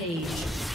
Rampage.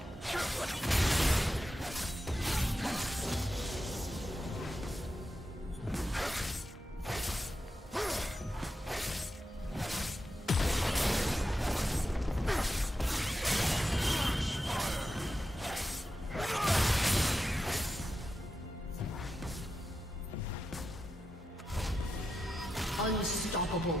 Unstoppable.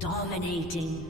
Dominating.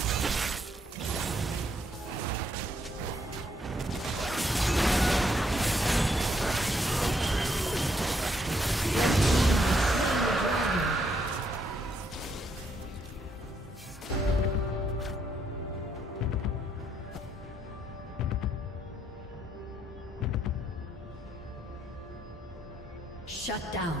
Shut down.